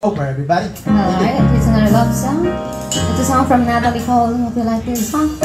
over, everybody. Alright, it's another love song. It's a song from Natalie Cole. Hope you like this song.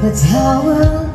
That's how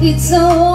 It's all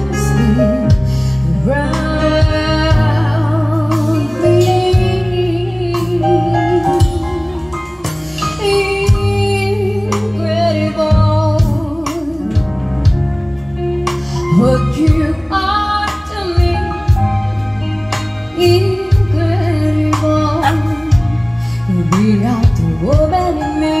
woman and me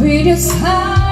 We just had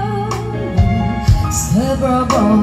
love. Separable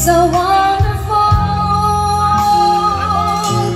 so wonderful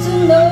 to know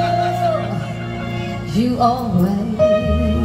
you always.